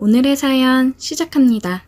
오늘의 사연 시작합니다.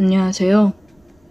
안녕하세요.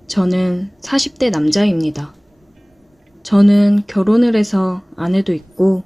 저는 40대 남자입니다. 저는 결혼을 해서 아내도 있고,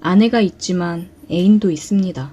아내가 있지만 애인도 있습니다.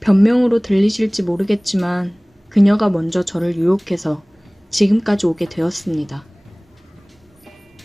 변명으로 들리실지 모르겠지만, 그녀가 먼저 저를 유혹해서 지금까지 오게 되었습니다.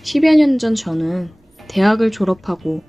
10여 년 전 저는 대학을 졸업하고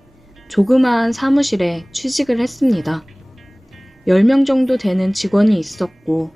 조그마한 사무실에 취직을 했습니다. 10명 정도 되는 직원이 있었고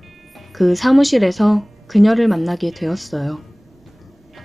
그 사무실에서 그녀를 만나게 되었어요.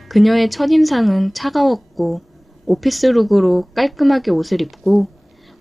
그녀의 첫인상은 차가웠고 오피스룩으로 깔끔하게 옷을 입고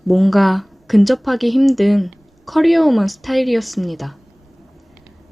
뭔가 근접하기 힘든 커리어우먼 스타일이었습니다.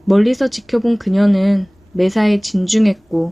멀리서 지켜본 그녀는 매사에 진중했고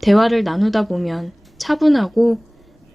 대화를 나누다 보면 차분하고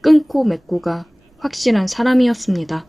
끊고 맺고가 확실한 사람이었습니다.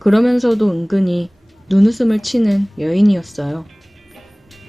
그러면서도 은근히 눈웃음을 치는 여인이었어요.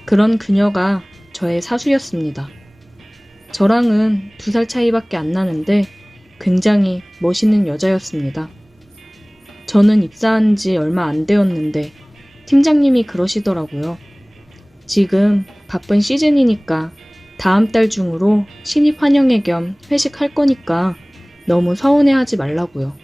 그런 그녀가 저의 사수였습니다. 저랑은 두 살 차이밖에 안 나는데 굉장히 멋있는 여자였습니다. 저는 입사한 지 얼마 안 되었는데 팀장님이 그러시더라고요. 지금 바쁜 시즌이니까 다음 달 중으로 신입 환영회 겸 회식할 거니까 너무 서운해하지 말라고요.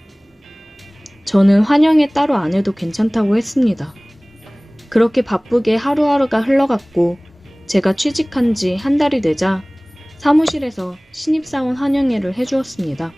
저는 환영회 따로 안 해도 괜찮다고 했습니다. 그렇게 바쁘게 하루하루가 흘러갔고 제가 취직한 지 한 달이 되자 사무실에서 신입사원 환영회를 해주었습니다.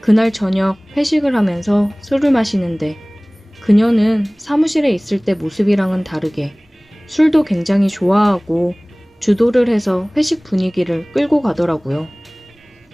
그날 저녁 회식을 하면서 술을 마시는데 그녀는 사무실에 있을 때 모습이랑은 다르게 술도 굉장히 좋아하고 주도를 해서 회식 분위기를 끌고 가더라고요.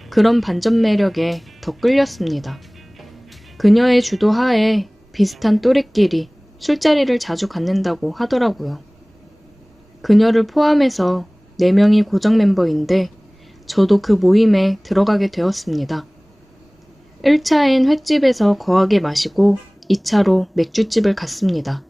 그런 반전 매력에 더 끌렸습니다. 그녀의 주도 하에 비슷한 또래끼리 술자리를 자주 갖는다고 하더라고요. 그녀를 포함해서 4명이 고정 멤버인데 저도 그 모임에 들어가게 되었습니다. 1차엔 횟집에서 거하게 마시고 2차로 맥주집을 갔습니다.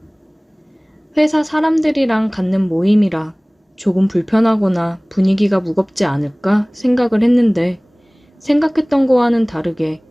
회사 사람들이랑 갖는 모임이라 조금 불편하거나 분위기가 무겁지 않을까 생각을 했는데 생각했던 거와는 다르게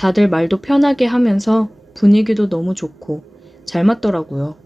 다들 말도 편하게 하면서 분위기도 너무 좋고 잘 맞더라고요.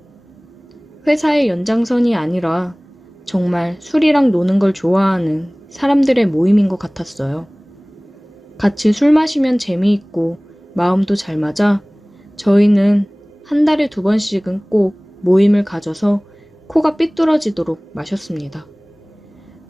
회사의 연장선이 아니라 정말 술이랑 노는 걸 좋아하는 사람들의 모임인 것 같았어요. 같이 술 마시면 재미있고 마음도 잘 맞아 저희는 한 달에 두 번씩은 꼭 모임을 가져서 코가 삐뚤어지도록 마셨습니다.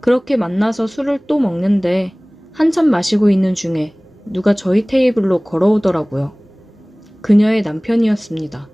그렇게 만나서 술을 또 먹는데 한참 마시고 있는 중에 누가 저희 테이블로 걸어오더라고요. 그녀의 남편이었습니다.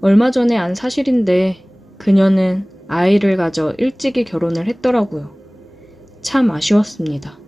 얼마 전에 안 사실인데 그녀는 아이를 가져 일찍이 결혼을 했더라고요. 참 아쉬웠습니다.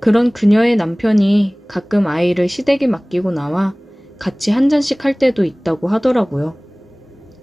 그런 그녀의 남편이 가끔 아이를 시댁에 맡기고 나와 같이 한 잔씩 할 때도 있다고 하더라고요.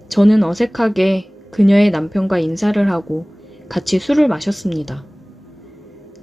저는 어색하게 그녀의 남편과 인사를 하고 같이 술을 마셨습니다.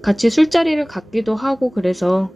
같이 술자리를 갖기도 하고 그래서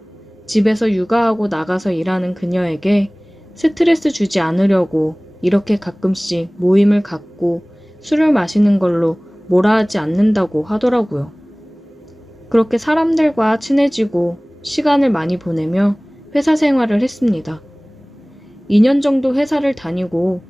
집에서 육아하고 나가서 일하는 그녀에게 스트레스 주지 않으려고 이렇게 가끔씩 모임을 갖고 술을 마시는 걸로 뭐라 하지 않는다고 하더라고요. 그렇게 사람들과 친해지고 시간을 많이 보내며 회사 생활을 했습니다. 2년 정도 회사를 다니고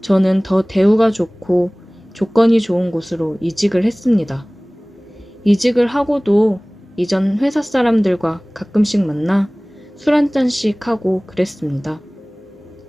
저는 더 대우가 좋고 조건이 좋은 곳으로 이직을 했습니다. 이직을 하고도 이전 회사 사람들과 가끔씩 만나 술 한 잔씩 하고 그랬습니다.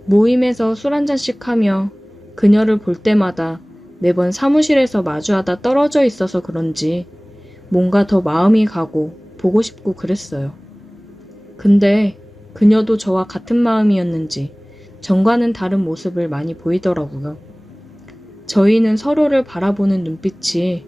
모임에서 술 한 잔씩 하며 그녀를 볼 때마다 매번 사무실에서 마주하다 떨어져 있어서 그런지 뭔가 더 마음이 가고 보고 싶고 그랬어요. 근데 그녀도 저와 같은 마음이었는지 전과는 다른 모습을 많이 보이더라고요. 저희는 서로를 바라보는 눈빛이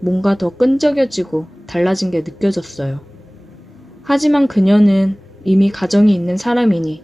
뭔가 더 끈적여지고 달라진 게 느껴졌어요. 하지만 그녀는 이미 가정이 있는 사람이니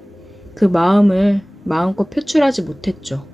그 마음을 마음껏 표출하지 못했죠.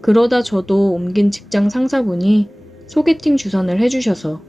그러다 저도 옮긴 직장 상사분이 소개팅 주선을 해주셔서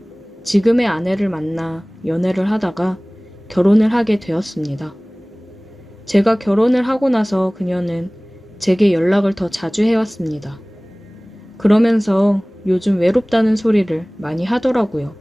지금의 아내를 만나 연애를 하다가 결혼을 하게 되었습니다. 제가 결혼을 하고 나서 그녀는 제게 연락을 더 자주 해왔습니다. 그러면서 요즘 외롭다는 소리를 많이 하더라고요.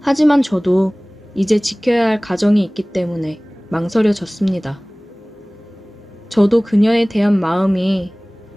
하지만 저도 이제 지켜야 할 가정이 있기 때문에 망설여졌습니다. 저도 그녀에 대한 마음이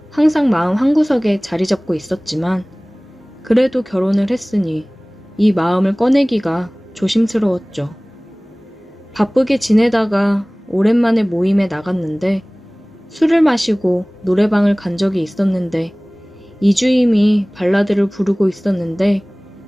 항상 마음 한구석에 자리 잡고 있었지만 그래도 결혼을 했으니 이 마음을 꺼내기가 조심스러웠죠. 바쁘게 지내다가 오랜만에 모임에 나갔는데 술을 마시고 노래방을 간 적이 있었는데 이주임이 발라드를 부르고 있었는데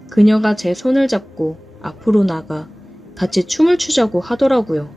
그녀가 제 손을 잡고 앞으로 나가 같이 춤을 추자고 하더라고요.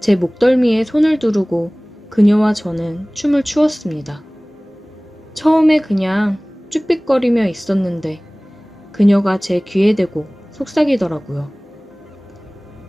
제 목덜미에 손을 두르고 그녀와 저는 춤을 추었습니다. 처음에 그냥 쭈삣거리며 있었는데 그녀가 제 귀에 대고 속삭이더라고요.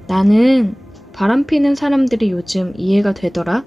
나는 바람 피는 사람들이 요즘 이해가 되더라?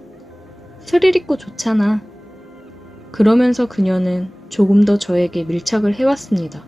스릴 있고 좋잖아. 그러면서 그녀는 조금 더 저에게 밀착을 해왔습니다.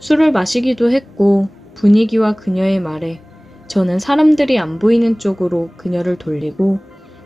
술을 마시기도 했고 분위기와 그녀의 말에 저는 사람들이 안 보이는 쪽으로 그녀를 돌리고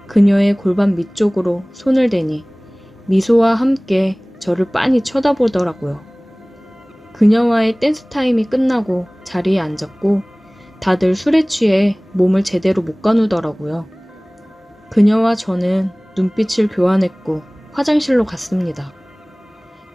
그녀의 골반 밑쪽으로 손을 대니 미소와 함께 저를 빤히 쳐다보더라고요. 그녀와의 댄스 타임이 끝나고 자리에 앉았고 다들 술에 취해 몸을 제대로 못 가누더라고요. 그녀와 저는 눈빛을 교환했고 화장실로 갔습니다.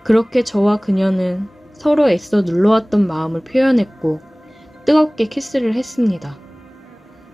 그렇게 저와 그녀는 서로 애써 눌러왔던 마음을 표현했고 뜨겁게 키스를 했습니다.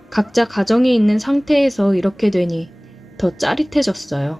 각자 가정에 있는 상태에서 이렇게 되니 더 짜릿해졌어요.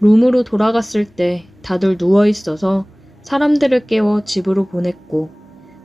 룸으로 돌아갔을 때 다들 누워 있어서 사람들을 깨워 집으로 보냈고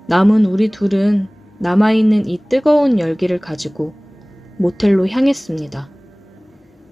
남은 우리 둘은 남아있는 이 뜨거운 열기를 가지고 모텔로 향했습니다.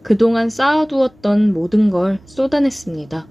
그동안 쌓아두었던 모든 걸 쏟아냈습니다.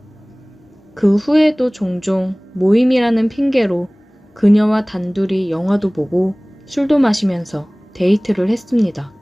그 후에도 종종 모임이라는 핑계로 그녀와 단둘이 영화도 보고 술도 마시면서 데이트를 했습니다.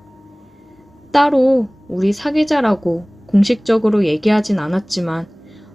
따로 우리 사귀자라고 공식적으로 얘기하진 않았지만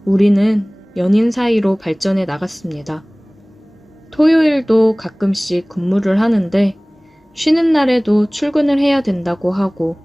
우리는 연인 사이로 발전해 나갔습니다. 토요일도 가끔씩 근무를 하는데 쉬는 날에도 출근을 해야 된다고 하고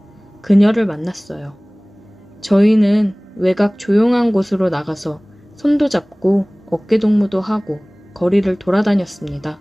그녀를 만났어요. 저희는 외곽 조용한 곳으로 나가서 손도 잡고 어깨동무도 하고 거리를 돌아다녔습니다.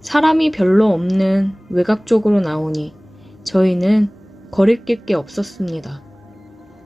사람이 별로 없는 외곽 쪽으로 나오니 저희는 거리낄 게 없었습니다.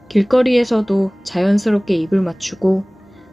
길거리에서도 자연스럽게 입을 맞추고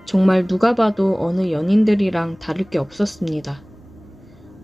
정말 누가 봐도 어느 연인들이랑 다를 게 없었습니다.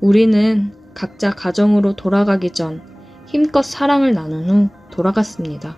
우리는 각자 가정으로 돌아가기 전 힘껏 사랑을 나눈 후 돌아갔습니다.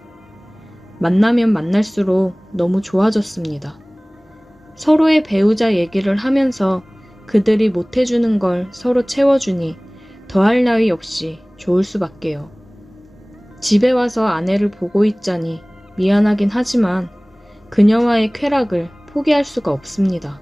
만나면 만날수록 너무 좋아졌습니다. 서로의 배우자 얘기를 하면서 그들이 못해주는 걸 서로 채워주니 더할 나위 없이 좋을 수밖에요. 집에 와서 아내를 보고 있자니 미안하긴 하지만 그녀와의 쾌락을 포기할 수가 없습니다.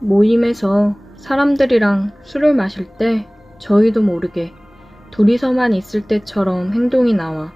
모임에서 사람들이랑 술을 마실 때 저희도 모르게 둘이서만 있을 때처럼 행동이 나와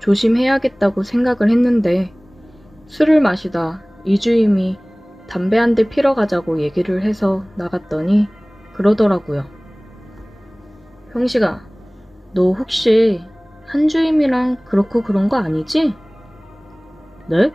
조심해야겠다고 생각을 했는데 술을 마시다 이주임이 담배 한 대 피러 가자고 얘기를 해서 나갔더니 그러더라고요. 형식아, 너 혹시 한주임이랑 그렇고 그런 거 아니지? 네?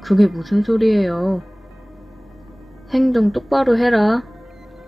그게 무슨 소리예요? 행동 똑바로 해라.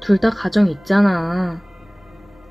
둘 다 가정 있잖아.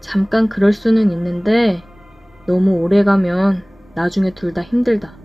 잠깐 그럴 수는 있는데 너무 오래 가면 나중에 둘 다 힘들다.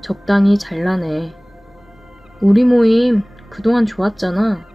적당히 잘라내. 우리 모임 그동안 좋았잖아.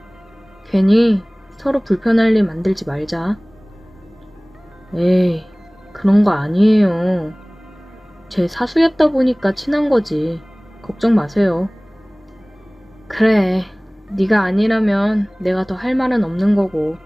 괜히 서로 불편할 일 만들지 말자. 에이, 그런 거 아니에요. 제 사수였다 보니까 친한 거지. 걱정 마세요. 그래, 네가 아니라면 내가 더 할 말은 없는 거고.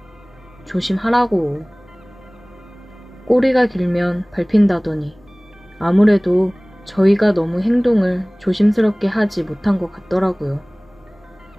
조심하라고. 꼬리가 길면 밟힌다더니 아무래도 저희가 너무 행동을 조심스럽게 하지 못한 것 같더라고요.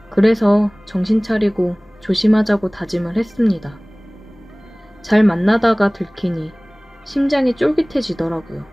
그래서 정신 차리고 조심하자고 다짐을 했습니다. 잘 만나다가 들키니 심장이 쫄깃해지더라고요.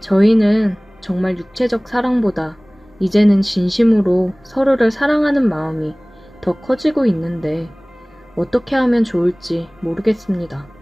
저희는 정말 육체적 사랑보다 이제는 진심으로 서로를 사랑하는 마음이 더 커지고 있는데 어떻게 하면 좋을지 모르겠습니다.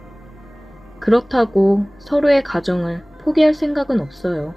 그렇다고 서로의 가정을 포기할 생각은 없어요.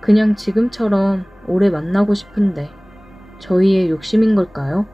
그냥 지금처럼 오래 만나고 싶은데 저희의 욕심인 걸까요?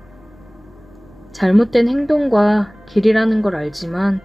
잘못된 행동과 길이라는 걸 알지만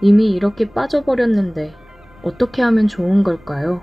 이미 이렇게 빠져버렸는데 어떻게 하면 좋은 걸까요?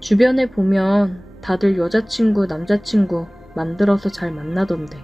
주변에 보면 다들 여자친구, 남자친구 만들어서 잘 만나던데.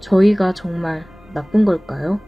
저희가 정말 나쁜 걸까요?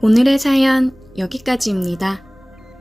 오늘의 사연 여기까지입니다.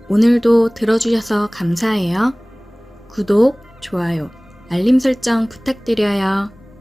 오늘도 들어주셔서 감사해요. 구독, 좋아요, 알림 설정 부탁드려요.